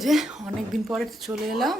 যে অনেকদিন পরে চলে এলাম।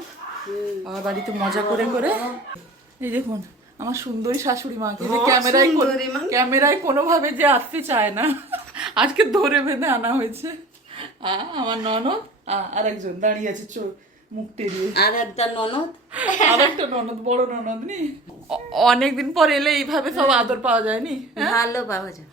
আমার বাড়িতে মজা করে করে। এই দেখুন আমার সুন্দরী শাশুড়ি মাকে যে ক্যামেরায়। ক্যামেরায় কোনোভাবে যে আসতে চায় না। আজকে ধরে বেঁধে আনা হয়েছে। আ, আমার ননদ আর একজন দাঁড়িয়ে আছে চো মুখ টেরিয়ে আর একটা ননদ। আর একটা ননদ বড় ননদ নি? অনেকদিন পর এলে এইভাবে সব আদর পাওয়া যায়নি ভালো পাওয়া যায়।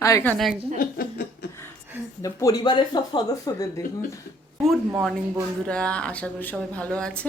আর এখানে একজন। পরিবারের সব সদস্যদের দেখুন। গুড মর্নিং বন্ধুরা। আশা করি সবাই ভালো আছে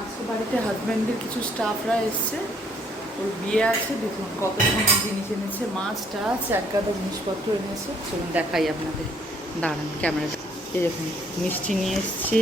আজকে বাড়িতে হাজব্যান্ডের কিছু স্টাফরা এসছে। ওর বিয়ে আছে, দেখুন কত রকমের জিনিস এনেছে। মাছ টাছ এক গাদা জিনিসপত্র এনেছে। চলুন দেখাই আপনাদের। দাঁড়ান ক্যামেরা এই দেখুন, মিষ্টি নিয়ে এসছে।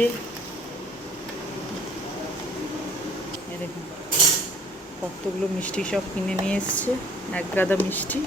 দেখুন, কতগুলো মিষ্টি সব কিনে নিয়ে এসছে। এক গাদা মিষ্টি।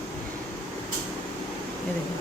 এই দেখুন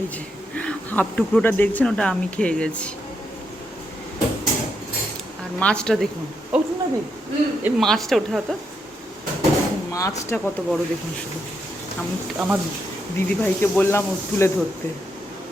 এই যে, হাফ টুকরোটা দেখছেন, ওটা আমি খেয়ে গেছি। আর মাছটা দেখুন ও না দেখ এই মাছটা ওঠা হতো। মাছটা কত বড় দেখুন শুধু। আমি, আমার দিদি ভাইকে বললাম ও তুলে ধরতে।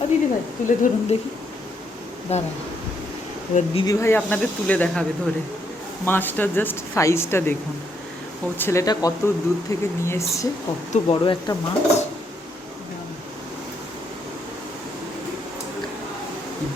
ও দিদি ভাই তুলে ধরুন দেখি। দাঁড়ান। এবার দিদি ভাই আপনাদের তুলে দেখাবে ধরে। মাছটা জাস্ট সাইজটা দেখুন। ও ছেলেটা কত দূর থেকে নিয়ে এসছে, কত বড় একটা মাছ।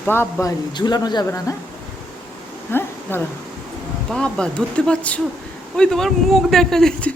বাবারি ঝুলানো যাবে না না? হ্যাঁ? দাদা বাবা ধরতে পারছ? ওই তোমার মুখ দেখা যাচ্ছে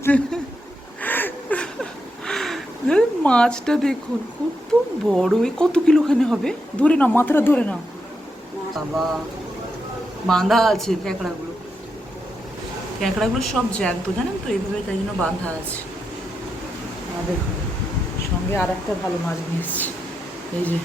মাছটা দেখুন, কত বড়। এই কত কিলোখানে হবে? ধরে না মাথাটা ধরে না বাবা, বাঁধা আছে ক্যাঁকড়াগুলো ক্যাঁকড়াগুলো সব জ্যান্ত, জানেন তো? এইভাবে তাই জন্য বাঁধা আছে। সঙ্গে আর একটা ভালো মাছ নিয়ে এসছি। এই যে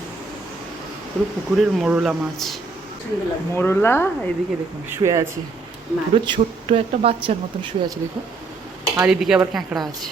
পুরো পুকুরের মোরলা মাছ। মোরলা এদিকে দেখুন শুয়ে আছে। পুরো ছোট্ট একটা বাচ্চার মতন শুয়ে আছে দেখুন। আর এদিকে আবার ক্যাঁকড়া আছে।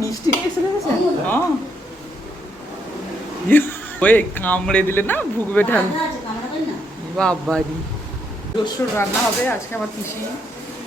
মিষ্টি নিয়ে এসে হ্যাঁ। ওই কামড়ে দিলে না ভুগবে ঠাল বাবারি। দস্যুর রান্না হবে আজকে আমার পিসি।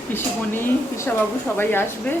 পিসিমণি পিসাবাবু সবাই আসবে।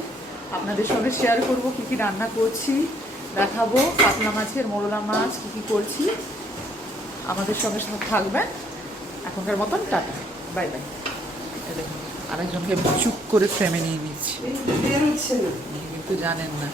আপনাদের সঙ্গে শেয়ার করব কি কি রান্না করছি দেখাবো কাতলা মাছের মোরলা মাছ কি কি করছি। আমাদের সঙ্গে সব থাকবেন। এখনকার মতন টাটা। বাই বাই দেখুন আরেকজনকে চুপ করে ফ্রেমে নিয়ে নিচ্ছি। কিন্তু জানেন না।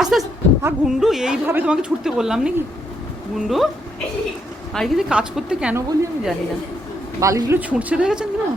আস্তে আস্তে। হ্যাঁ গুন্ডু এইভাবে তোমাকে ছুটতে বললাম নাকি? গুন্ডু আর কিছু কাজ করতে কেন বলি আমি জানি না। বালিশগুলো ছুটছে দেখেছেন না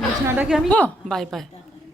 বিছানাটাকে আমি ও বাই বাই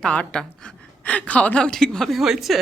টাটা খাওয়া দাওয়া ঠিকভাবে হয়েছে?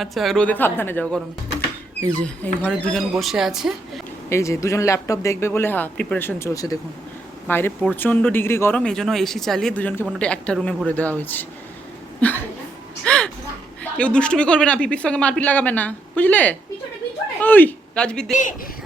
আচ্ছা রোদে সাবধানে যাও গরমে। এই যে এই ঘরে দুজন বসে আছে। এই যে দুজন ল্যাপটপ দেখবে বলে হ্যাঁ প্রিপারেশন চলছে দেখুন। বাইরে প্রচণ্ড ডিগ্রি গরম এই জন্য এসি চালিয়ে দুজনকে মোটামুটি একটা রুমে ভরে দেওয়া হয়েছে। কেউ দুষ্টুমি করবে না পিপির সঙ্গে মারপিট লাগাবে না বুঝলে? ওই রাজবিদ্যে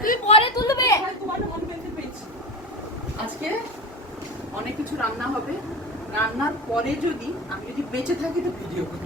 তুই পরে তুলবে। আজকে? অনেক কিছু রান্না হবে। রান্নার পরে যদি আমি যদি বেঁচে থাকি তো ভিডিও করব।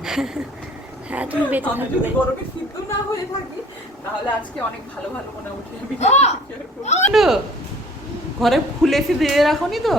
হ্যাঁ তুমি বেঁচে আমি যদি গরমে সিদ্ধ না হয়ে থাকি তাহলে আজকে অনেক ভালো ভালো মনে উঠে ঘরে ফুল এসে দিয়ে রাখোনি তো?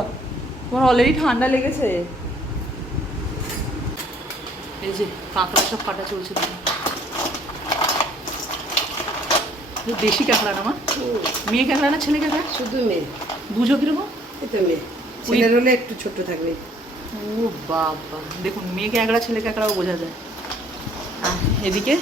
তোমার অলরেডি ঠান্ডা লেগেছে। এই যে কাঁকড়া সব কাটা চলছে দেশি কাঁকড়া না মা? মেয়ে কাঁকড়া না ছেলে কাঁকড়া? শুধু মেয়ে। বুঝো কীরকম? তো মেয়ে। ছেলের হলে একটু ছোট থাকবে। ও বাবা। দেখুন মেয়ে ক্যাঁকড়া ছেলে ক্যাঁকড়াও বোঝা যায়। আর এদিকে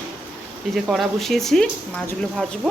এই যে কড়া বসিয়েছি মাছগুলো ভাজবো।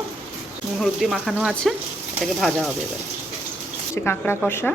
নুন হলুদ দিয়ে মাখানো আছে এটাকে ভাজা হবে এবার। হচ্ছে কাঁকড়া কষা।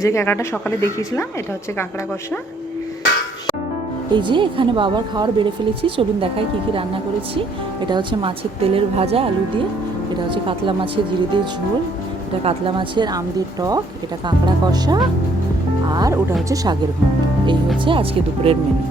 যে কাঁকড়াটা সকালে দেখিয়েছিলাম এটা হচ্ছে কাঁকড়া কষা। এই যে এখানে বাবার খাওয়ার বেড়ে ফেলেছি চলুন দেখাই কী কী রান্না করেছি। এটা হচ্ছে মাছের তেলের ভাজা আলু দিয়ে। এটা হচ্ছে কাতলা মাছের জিরে দিয়ে ঝোল। এটা কাতলা মাছের আম দিয়ে টক, এটা কাঁকড়া কষা, আর ওটা হচ্ছে শাকের ঘন্ট। এই হচ্ছে আজকে দুপুরের মেনু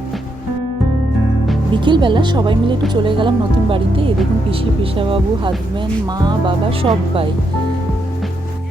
বিকেলবেলা সবাই মিলে একটু চলে গেলাম নতুন বাড়িতে। এই দেখুন পিসি, পিসাবাবু হাজব্যান্ড মা, বাবা, সবাই।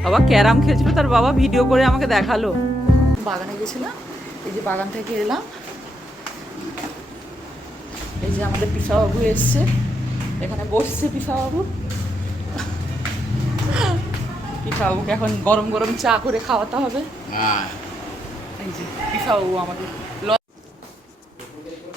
বাবা, ক্যারাম খেলছিল, তার বাবা ভিডিও করে আমাকে দেখাল। বাগানে গেছিলাম, এই যে বাগান থেকে এলাম। এই যে আমাদের পিসাবাবু এসছে। এখানে বসছে পিসাবাবু। পিসাবুকে এখন গরম গরম চা করে খাওয়াতে হবে। হ্যাঁ। এই যে পিসাবু আমাদের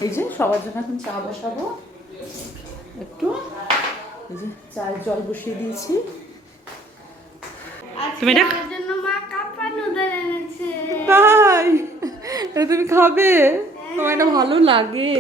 এই যে সবার জন্য এখন চা বসাবো। একটু এই যে চায়ের জল বসিয়ে দিয়েছি। তুমি এটা তাই? এটা তুমি খাবে? তোমার এটা ভালো লাগে।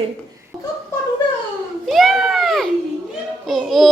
ও ও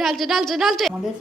ঢালছে ঢালছে ঢালছে। আমাদের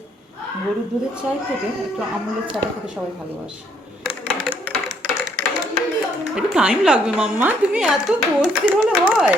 গরুর দুধের চাই থেকে একটু আমুলের চাটা খেতে সবাই ভালোবাসে। একটু টাইম লাগবে, মাম্মা। তুমি এত প্রস্তুত হলে হয়।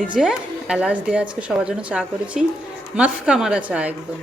এই যে, এলাচ দিয়ে আজকে সবার জন্য চা করেছি। মাস্কা মারা চা একদম।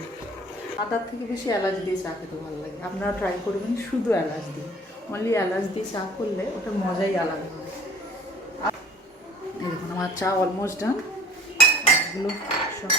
আদার থেকে বেশি এলাচ দিয়ে চা খেতে ভালো লাগে। আপনারা ট্রাই করবেন শুধু এলাচ দিয়ে। অনলি এলাচ দিয়ে চা করলে ওটা মজাই আলাদা হয়। আমার চা অলমোস্ট ডান এগুলো সব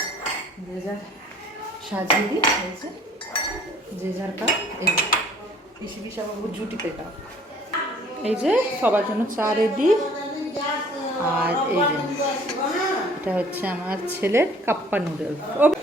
যার সাজিয়ে দিই হয়েছে যে যার কাপ, এই পিসি পিসি আমার জুটিতে কাপ। এই যে, সবার জন্য চা রেডি আর এই যে, এটা হচ্ছে আমার ছেলের কাপ্পা নুডলস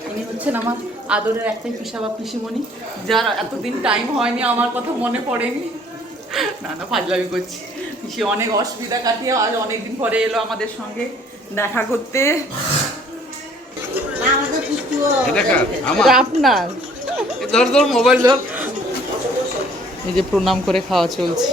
ইনি হচ্ছেন আমার আদরের একটাই পিসা বা পিসিমণি, যার এতদিন টাইম হয়নি, আমার কথা মনে পড়েনি। না না, ফাজলামি করছি। পিসি অনেক অসুবিধা কাটিয়ে আজ অনেকদিন পরে এলো আমাদের সঙ্গে দেখা করতে এটা কার আমার এটা আপনার। ধর ধর মোবাইল ধর। এই যে প্রণাম করে খাওয়া চলছে।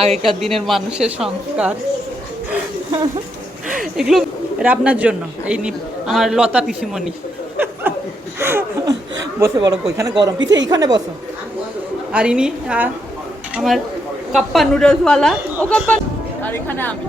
আগেকার দিনের মানুষের সংস্কার। এগুলো এটা আপনার জন্য এই নি আমার লতা পিসিমণি। বসে বড় ওইখানে গরম। পিঠে এইখানে বসো। আর ইনি আমার কাপ্পা নুডলসওয়ালা। ও কাপ্পা আর এখানে আমি।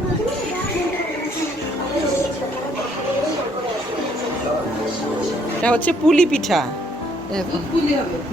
এটা হচ্ছে পুলি পিঠা।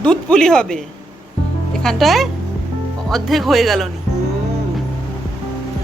দুধ পুলি হবে? এখানটায় অর্ধেক হয়ে গেল নি।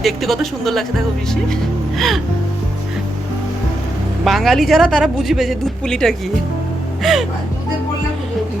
দেখতে কত সুন্দর লাগছে দেখো বেশি বাঙালি যারা তারা বুঝবে যে দুধ পুলিটা কি।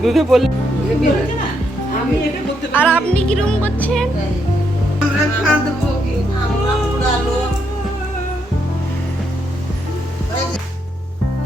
দুধে বললে আমি এটা করতে আর আপনি কিরম করছেন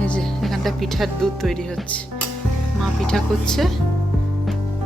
এই যে এখানটা পিঠার দুধ তৈরি হচ্ছে। মা পিঠা করছে।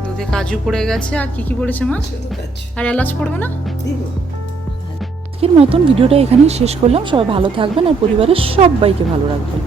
দুধে কাজু পড়ে গেছে। আর কি কি পড়েছে মা? আর এলাচ পড়বে না? আজকের মতন ভিডিওটা এখানেই শেষ করলাম। সবাই ভালো থাকবেন আর পরিবারের সবাইকে ভালো রাখবেন।